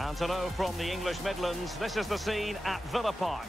And hello from the English Midlands. This is the scene at Villa Park.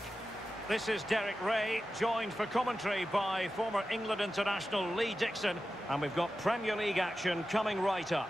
This is Derek Ray, joined for commentary by former England international Lee Dixon. And we've got Premier League action coming right up.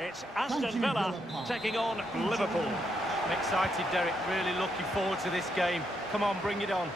It's Aston Villa taking on Liverpool. I'm excited, Derek. Really looking forward to this game. Come on, bring it on.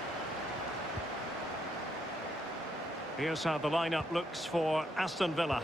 Here's how the lineup looks for Aston Villa.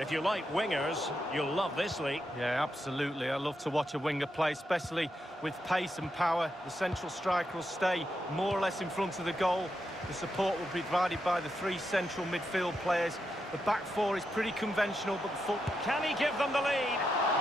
If you like wingers, you'll love this league. Yeah, absolutely. I love to watch a winger play, especially with pace and power. The central striker will stay more or less in front of the goal. The support will be provided by the three central midfield players. The back four is pretty conventional, but the foot... Can he give them the lead?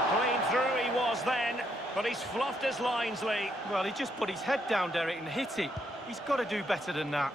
Clean through he was then, but he's fluffed his lines, Lee. Well, he just put his head down, Derek, and hit it. He's got to do better than that.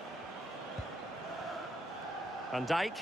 Van Dijk.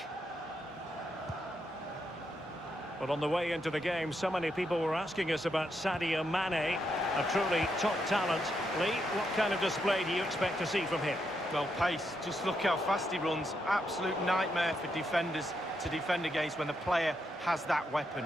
But on the way into the game, so many people were asking us about Sadio Mane, a truly top talent. Lee, what kind of display do you expect to see from him? Well, pace. Just look how fast he runs. Absolute nightmare for defenders to defend against when the player has that weapon.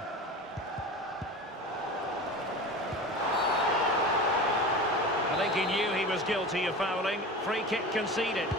I think he knew he was guilty of fouling. Free kick conceded.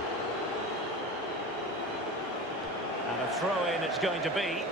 And a throw-in it's going to be.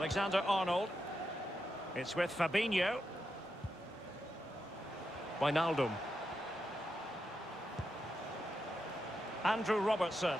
Alexander Arnold. It's with Fabinho. Wijnaldum. Andrew Robertson.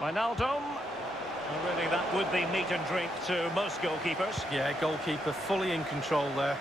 Wijnaldum. And really, that would be meat and drink to most goalkeepers. Yeah, goalkeeper fully in control there.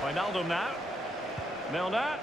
Wijnaldum now. Milner.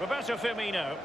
Roberto Firmino.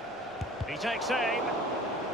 He takes aim.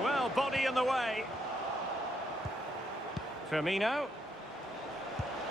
Well, body in the way. Firmino.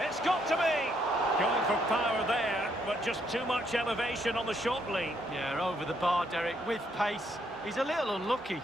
It's got to be! Going for power there, but just too much elevation on the shot lead. Yeah, over the bar, Derek, with pace. He's a little unlucky.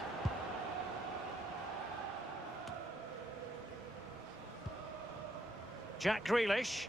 Jack Grealish.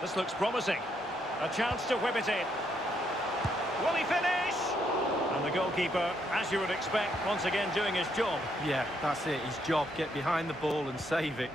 This looks promising. A chance to whip it in. Will he finish? The goalkeeper, as you would expect, once again doing his job. Yeah, that's it. His job. Get behind the ball and save it.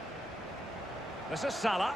This is Salah.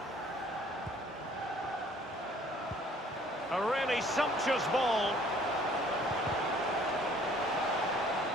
A really sumptuous ball.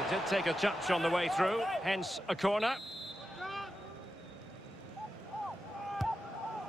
It did take a touch on the way through, hence a corner.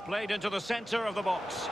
Played into the centre of the box.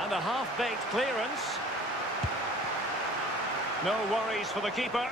And a half-baked clearance. No worries for the keeper.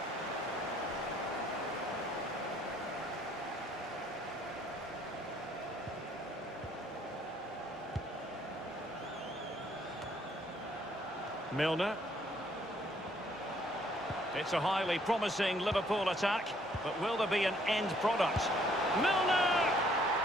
Milner. It's a highly promising Liverpool attack, but will there be an end product? Milner!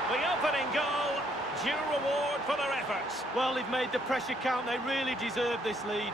The opening goal, due reward for their efforts. Well, they've made the pressure count. They really deserve this lead.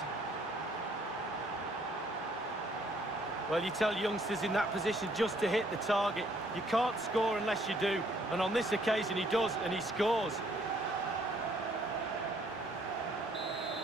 Well, you tell youngsters in that position just to hit the target. You can't score unless you do. And on this occasion, he does, and he scores.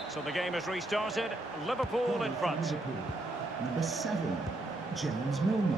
So the game has restarted. Liverpool in front. Liverpool. Number seven, James Milner.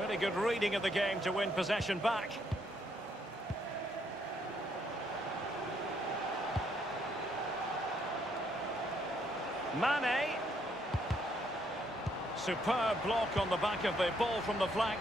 Really good reading of the game to win possession back. Mane. Superb block on the back of the ball from the flank.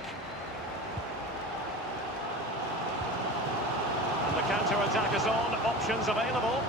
And the counter-attack is on. Options available.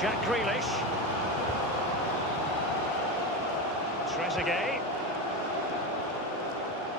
Jack Grealish. Trezeguet.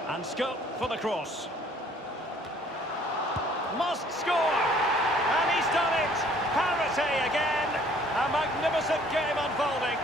And scope for the cross. Must score! And he's done it! Parity again! A magnificent game unfolding.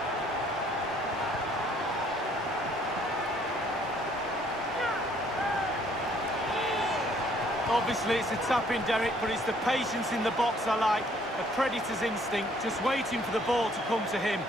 Obviously, it's a tap-in, Derek, but it's the patience in the box I like. A predator's instinct, just waiting for the ball to come to him.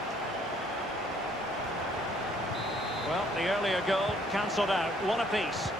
Well, the earlier goal cancelled out. One apiece.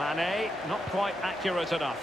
Mane, not quite accurate enough.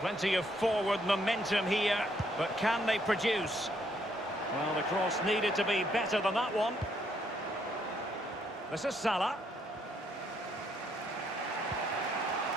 Plenty of forward momentum here, but can they produce? Well, the cross needed to be better than that one. This is Salah.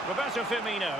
Roberto Firmino.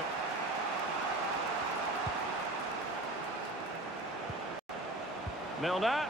Milner.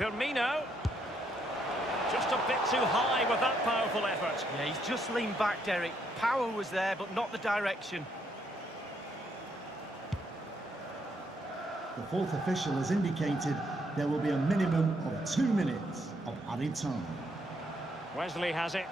Firmino. Just a bit too high with that powerful effort. Yeah, he's just leaned back, Derek. Power was there, but not the direction. The fourth official has indicated there will be a minimum of two minutes of added time. Wesley has it.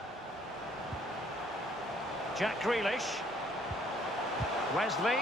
Jack Grealish. Wesley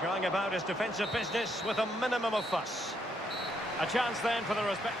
going about his defensive business with a minimum of fuss. A chance then for the respect.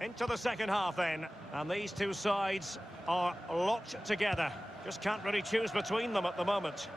Into the second half then, and these two sides are locked together. Just can't really choose between them at the moment.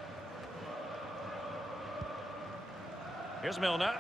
Here's Milner.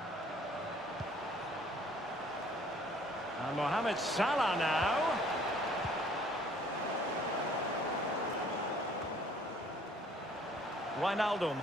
And Mohamed Salah now. Wijnaldum.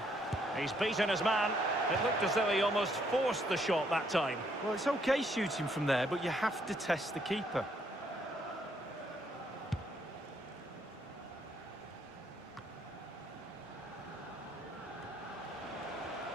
He's beaten his man. It looked as though he almost forced the shot that time. Well, it's okay shooting from there, but you have to test the keeper.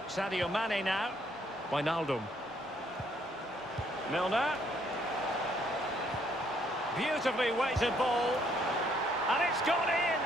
Sadio Mane now. Wijnaldum. Milner. Beautifully weighted ball. And it's gone in!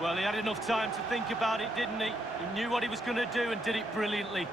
Well, he had enough time to think about it, didn't he? He knew what he was going to do and did it brilliantly.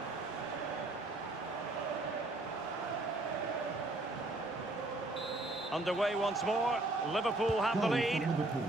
Underway once more. Liverpool have the lead. for Liverpool.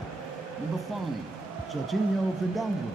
Number five, Georginio Wijnaldum.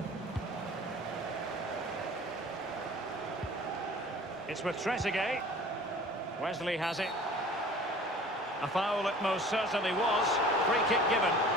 It's with Trezeguet. Wesley has it. A foul it most certainly was. Free kick given.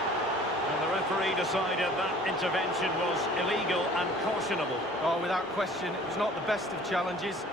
And the referee decided that intervention was illegal and cautionable. Oh, without question, it was not the best of challenges.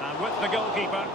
And with the goalkeeper.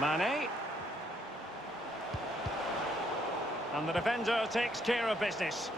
Mane. And the defender takes care of business.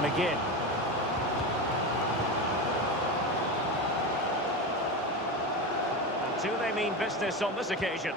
McGinn. And do they mean business on this occasion?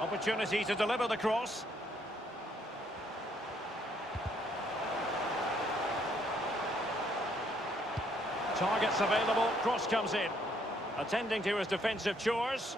Opportunity to deliver the cross. Targets available, cross comes in. Attending to his defensive chores.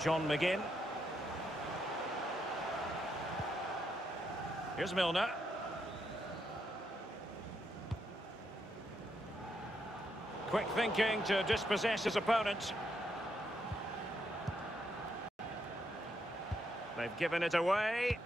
John McGinn. Here's Milner. Quick thinking to dispossess his opponent. They've given it away.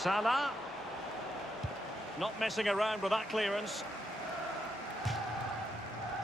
Salah. Not messing around with that clearance.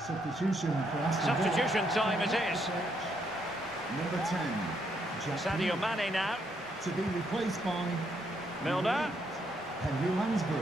Substitution for Aston Villa. Substitution time it is. Number 10, Jack Sadio Mane now. To be replaced by Milner. number eight, Henri Lansbury.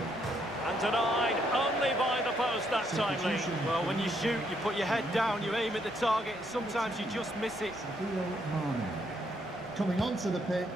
And denied only by the post that time, Lee. Well, when you shoot, you put your head down, you aim at the target, and sometimes you just miss it. Sadio Mane. Coming onto the pitch,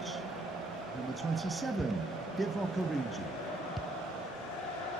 number 27, Divock Origi.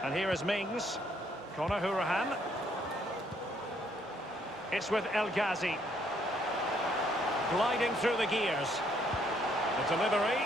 And here is Mings. Conor Hourihane. It's with El Ghazi. Gliding through the gears. The delivery.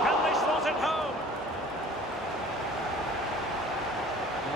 Can they slot it home?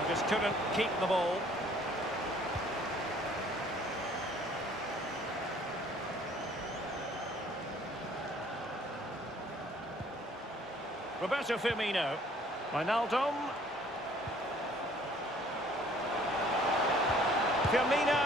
Just couldn't keep the ball. Roberto Firmino. Wijnaldum. Firmino.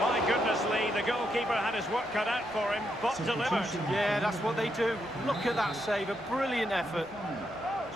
My goodness, Lee, the goalkeeper had his work cut out for him, but delivered. Yeah, that's what they do. Look at that save, a brilliant effort.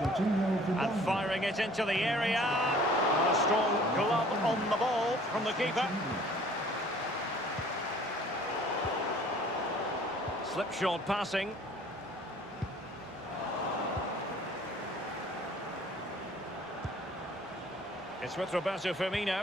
And firing it into the area. And a strong glove on the ball from the keeper. Slipshod passing. It's with Roberto Firmino.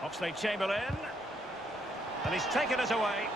Oxlade Chamberlain. And he's taken it away.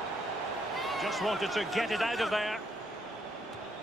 Just wanted to get it out of there.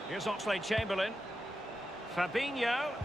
Here's Oxlade Chamberlain. Fabinho.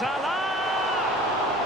Salah!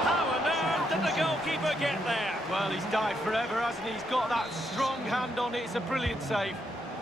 How on earth did the goalkeeper get there? Well, he's died forever, hasn't he? He's got that strong hand on it. It's a brilliant save.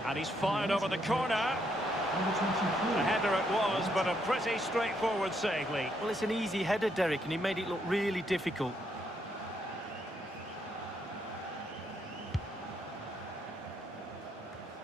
And he's fired over the corner. Number 23. A header it was, but a pretty straightforward save, Lee. Well, it's an easy header, Derek, and he made it look really difficult.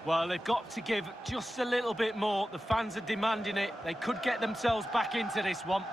Well, they've got to give just a little bit more. The fans are demanding it. They could get themselves back into this one.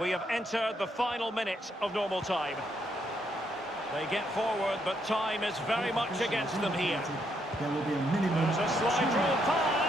We have entered the final minute of normal time. They get forward, but time is very much against them here. There will be a minimum There's a slide two rule pass.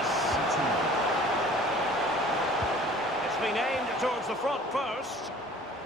It's been aimed towards the front first.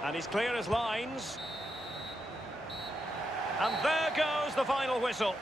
And he's clear as lines. And there goes the final whistle.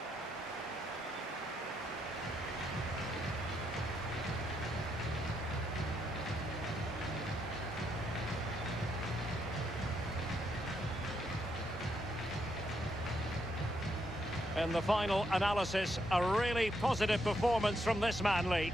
In the final analysis, a really positive performance from this man, Lee.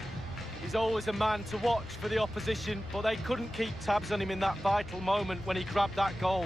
He's always a man to watch for the opposition, but they couldn't keep tabs on him in that vital moment when he grabbed that goal.